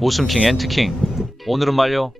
웃음킹 엔트킹. 오늘은 말요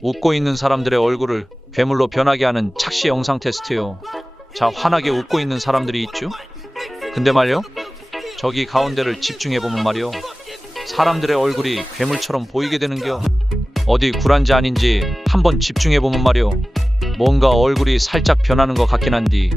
웃고 있는 사람들의 얼굴을 괴물로 변하게 하는 착시 영상 테스트요. 자 환하게 웃고 있는 사람들이 있죠? 근데 말요 저기 가운데를 집중해보면 말이요 사람들의 얼굴이 괴물처럼 보이게 되는겨. 어디 굴한지 아닌지 한번 집중해보면 말이요 뭔가 얼굴이 살짝 변하는 것 같긴 한디.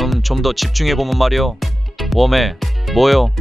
음 좀 더 집중해보면 말이요 웜에 뭐요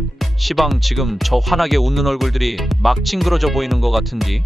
시방 지금 저 환하게 웃는 얼굴들이 막 찡그러져 보이는 것 같은디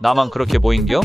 나만 그렇게 보인겨?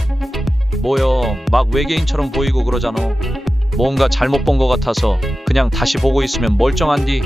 뭐여 막 외계인처럼 보이고 그러잖아 뭔가 잘못 본 것 같아서 그냥 다시 보고 있으면 멀쩡한디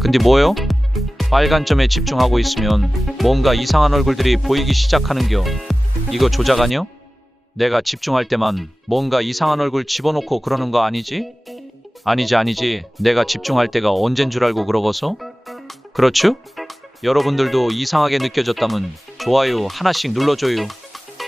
근데 뭐요? 빨간 점에 집중하고 있으면 뭔가 이상한 얼굴들이 보이기 시작하는겨 이거 조작 아니여? 내가 집중할 때만 뭔가 이상한 얼굴 집어넣고 그러는 거 아니지? 아니지 아니지 내가 집중할 때가 언젠 줄 알고 그러고서? 그렇죠? 여러분들도 이상하게 느껴졌다면 좋아요 하나씩 눌러줘요.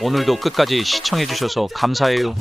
오늘도 끝까지 시청해주셔서 감사해요.